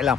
Selam.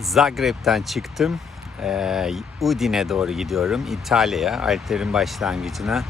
Zagreb'ten çıktım. Ee, Udine doğru gidiyorum. İtalya'ya, Alplerin başlangıcına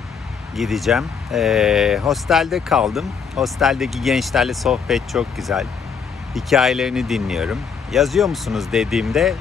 gideceğim. Ee, hostelde kaldım. Hosteldeki gençlerle sohbet çok güzel. Hikayelerini dinliyorum. Yazıyor musunuz dediğimde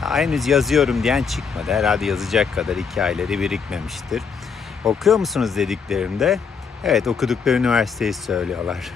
henüz yazıyorum diyen çıkmadı. Herhalde yazacak kadar hikayeleri birikmemiştir. Okuyor musunuz dediklerimde evet okudukları üniversiteyi söylüyorlar.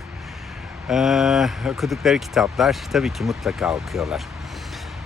Ee, okudukları kitaplar tabii ki mutlaka okuyorlar.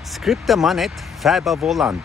Scripta manet, verba volant.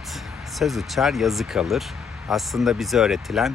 Söz uçar, yazı kalır. Aslında bize öğretilen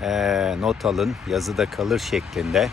e, not alın, yazıda kalır şeklinde,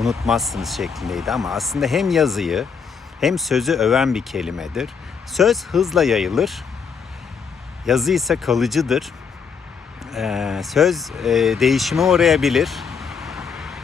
unutmazsınız şeklindeydi ama aslında hem yazıyı hem sözü öven bir kelimedir. Söz hızla yayılır, yazı ise kalıcıdır. Ee, söz e, değişime uğrayabilir,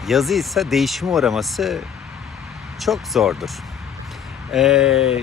yazı ise değişime uğraması çok zordur. Ee,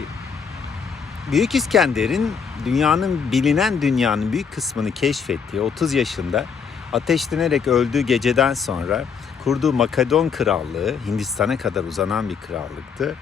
Büyük İskender'in dünyanın bilinen dünyanın büyük kısmını keşfettiği 30 yaşında ateşlenerek öldüğü geceden sonra kurduğu Makedon Krallığı Hindistan'a kadar uzanan bir krallıktı.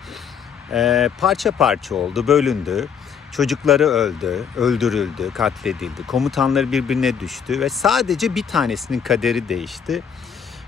Ee, parça parça oldu, bölündü. Çocukları öldü, öldürüldü, katledildi. Komutanları birbirine düştü ve sadece bir tanesinin kaderi değişti.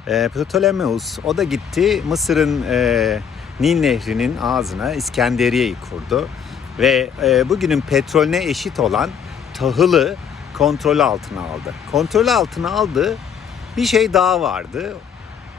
Ee, Ptolemeus o da gitti Mısır'ın e, Nil Nehri'nin ağzına İskenderiye'yi kurdu ve e, bugünün petrolüne eşit olan tahılı kontrol altına aldı. Kontrol altına aldığı bir şey daha vardı.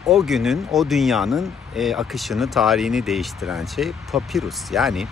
O günün, o dünyanın e, akışını, tarihini değiştiren şey papirus. Yani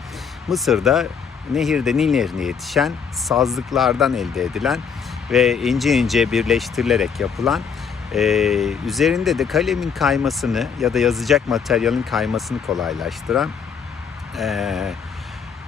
Mısır'da nehirde Nil Nehri'ne yetişen sazlıklardan elde edilen ve ince ince birleştirilerek yapılan e, üzerinde de kalemin kaymasını ya da yazacak materyalin kaymasını kolaylaştıran e,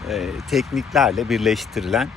e, tekniklerle birleştirilen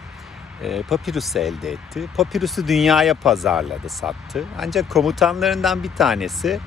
e, papirüsü elde etti. Papirüsü dünyaya pazarladı, sattı. Ancak komutanlarından bir tanesi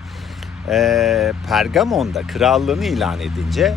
e, Pergamon'da krallığını ilan edince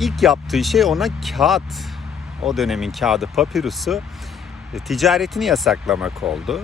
ilk yaptığı şey ona kağıt, o dönemin kağıdı papirüsü e, ticaretini yasaklamak oldu.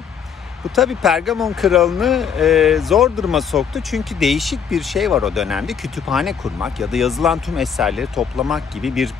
Bu tabi Pergamon kralını e, zor duruma soktu çünkü değişik bir şey var o dönemde kütüphane kurmak ya da yazılan tüm eserleri toplamak gibi bir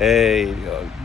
e,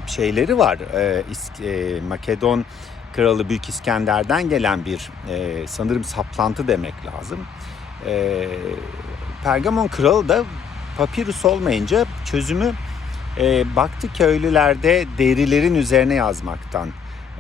şeyleri var. E, e, Makedon kralı Büyük İskender'den gelen bir e, sanırım saplantı demek lazım. E, Pergamon kralı da papirüs olmayınca çözümü e, baktı köylülerde derilerin üzerine yazmaktan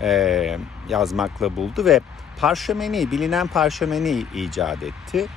e, yazmakla buldu ve parşömeni, bilinen parşömeni icat etti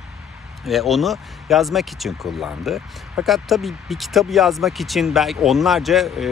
ve onu yazmak için kullandı. Fakat tabii bir kitabı yazmak için belki onlarca e,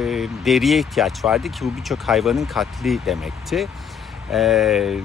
deriye ihtiyaç vardı ki bu birçok hayvanın katli demekti. E,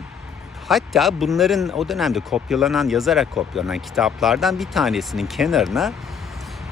hatta bunların o dönemde kopyalanan, yazarak kopyalanan kitaplardan bir tanesinin kenarına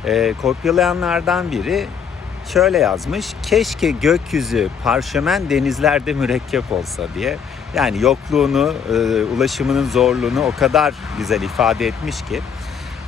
e, kopyalayanlardan biri şöyle yazmış. Keşke gökyüzü parşömen denizlerde mürekkep olsa diye. Yani yokluğunu, e, ulaşımının zorluğunu o kadar güzel ifade etmiş ki.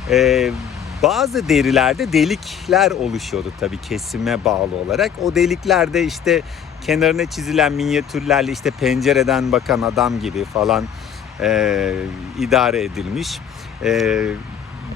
E, bazı derilerde delikler oluşuyordu tabii kesime bağlı olarak. O deliklerde işte kenarına çizilen minyatürlerle işte pencereden bakan adam gibi falan e, idare edilmiş. E,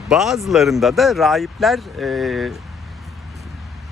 bazılarında da rahipler e,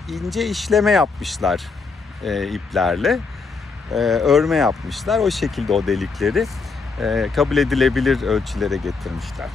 ince işleme yapmışlar e, iplerle. E, örme yapmışlar. O şekilde o delikleri e, kabul edilebilir ölçülere getirmişler.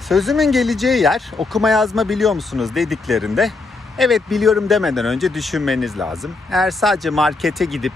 Sözümün geleceği yer okuma yazma biliyor musunuz dediklerinde evet biliyorum demeden önce düşünmeniz lazım. Eğer sadece markete gidip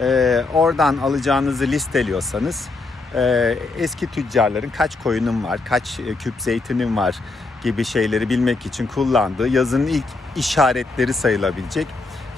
e, oradan alacağınızı listeliyorsanız e, eski tüccarların kaç koyunum var, kaç e, küp zeytinim var gibi şeyleri bilmek için kullandığı yazının ilk işaretleri sayılabilecek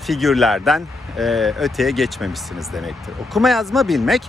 figürlerden e, öteye geçmemişsiniz demektir. Okuma yazma bilmek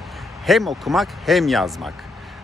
hem okumak hem yazmak.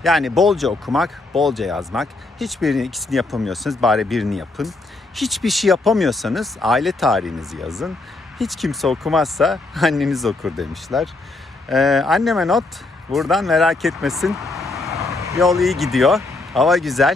Yani bolca okumak, bolca yazmak. Hiçbirini ikisini yapamıyorsanız bari birini yapın. Hiçbir şey yapamıyorsanız aile tarihinizi yazın. Hiç kimse okumazsa anneniz okur demişler. Ee, anneme not buradan merak etmesin. Yol iyi gidiyor. Hava güzel.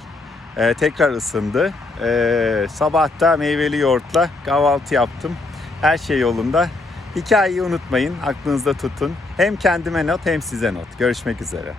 Ee, tekrar ısındı. Ee, sabahta meyveli yoğurtla kahvaltı yaptım. Her şey yolunda. Hikayeyi unutmayın, aklınızda tutun. Hem kendime not hem size not. Görüşmek üzere.